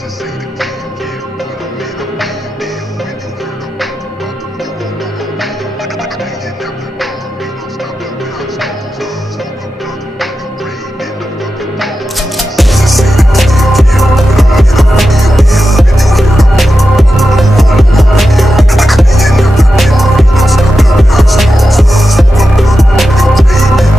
just ain't a